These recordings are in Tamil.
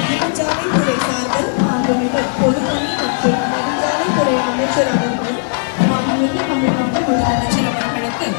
நெடுஞ்சாலைத்துறை சார்பில் மாண்புமிகு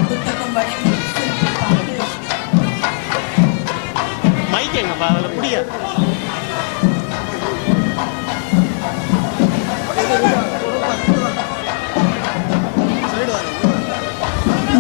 புத்தகம் மைக் எங்கப்பா? அதில் புரிய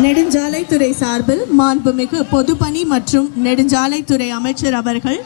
நெடுஞ்சாலைத்துறை சார்பில் மாண்புமிகு பொதுப்பணி மற்றும் நெடுஞ்சாலைத்துறை அமைச்சர் அவர்கள்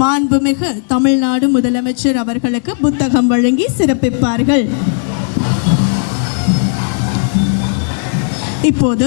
மாண்புமிகு தமிழ்நாடு முதலமைச்சர் அவர்களுக்கு புத்தகம் வழங்கி சிறப்பிப்பார்கள். இப்போது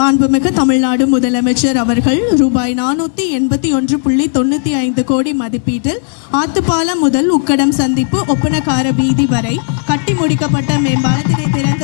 மாண்புமிகு தமிழ்நாடு முதலமைச்சர் அவர்கள் ரூபாய் நானூற்றி எண்பத்தி ஒன்று புள்ளி தொண்ணூற்றி ஐந்து கோடி மதிப்பீட்டில் ஆத்துப்பாலம் முதல் உக்கடம் சந்திப்பு ஒப்பனக்கார வீதி வரை கட்டி முடிக்கப்பட்ட மேம்பாலத்தினை திறந்து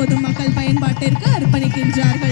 பொதுமக்கள் பயன்பாட்டிற்கு அர்ப்பணிக்கின்றார்கள்.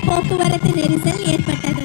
அதிக போக்குவரத்து நெரிசல் ஏற்பட்டது.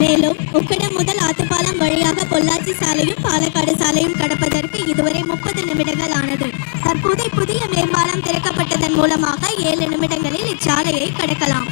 மேலும் உக்கடம் முதல் ஆத்துப்பாலம் வழியாக பொள்ளாச்சி சாலையும் பாலக்காடு சாலையும் கடப்பதற்கு இதுவரை முப்பது நிமிடங்கள் ஆனது. தற்போது புதிய மேம்பாலம் திறக்கப்பட்டதன் மூலமாக ஏழு நிமிடங்களில் இச்சாலையை கடக்கலாம்.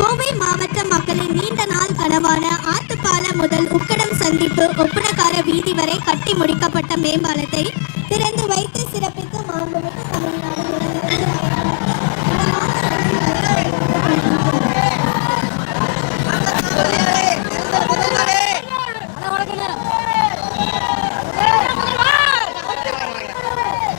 கோவை மாவட்ட மக்களின் நீண்ட நாள் கனவான ஆத்துப்பாலம் முதல் உக்கடம் சந்திப்பு ஒப்பனக்கார வீதி வரை கட்டி முடிக்கப்பட்ட மேம்பாலத்தை திறந்து வைத்து சிறப்பிக்க மாண்புமிகு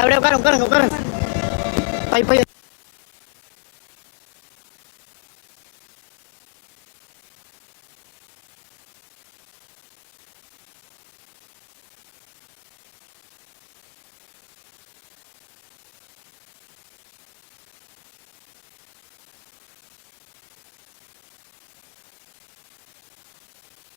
அப்படியே உட்காருங்க உட்காருங்க உட்காருங்க. பை பை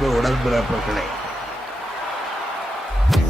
அன்பு உடன்பிறப்புகளே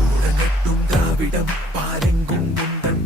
உலகட்டும் திராவிடம் பாருங்கும்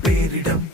பேரிடம்.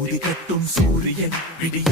உதிகட்டும் சூரியன் விடிய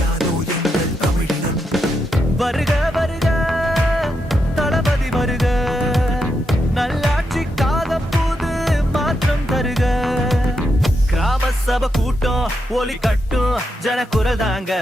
சப கூட்டம் ஒலி கட்டும் ஜன குரல் தாங்க.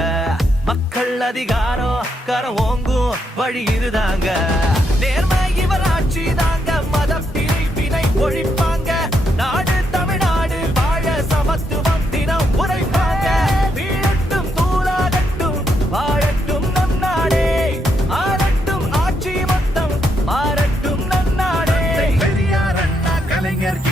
மக்கள் அதிகாரம் கரம் ஓங்கும் வழி இதுதாங்க. நேர்மை இவர் ஆட்சி தாங்க மதம் பிரிவினை ஒழிப்பாங்க.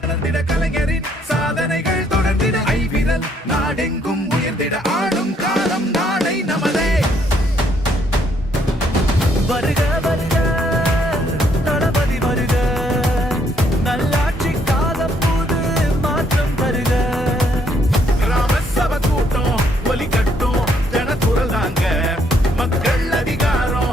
தொடர்ந்திட கலைஞரின் சாதனைகள் தொடர்ந்திட ஐவிரல் நாடெங்கும் உயர்ந்திட ஆடும்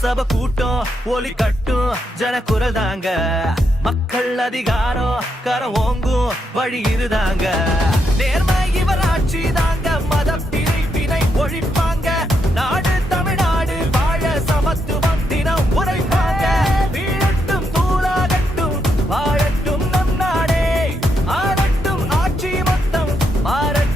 சப கூட்டம் ஒலி கட்டும் ஜன குரல் தாங்க. மக்கள் அதிகாரம் கர ஓங்கும் வழி இருதாங்க நேர்மை இவர் ஆட்சி தாங்க மத பிரிவினை ஒழிப்பாங்க. நாடு தமிழ்நாடு வாழ சமத்துவம்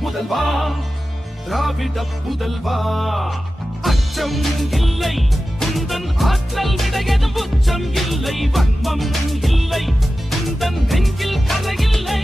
புதல்வா திராவிட புதல்வா அச்சம் இல்லை குந்தன் ஆற்றல் விடையது புச்சம் இல்லை வன்மம் இல்லை குந்தன் நெஞ்சில் கரையில்லை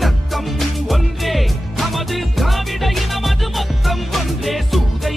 ரத்தம் ஒன்றே நமது திராவிட இனமது மொத்தம் ஒன்றே சூதை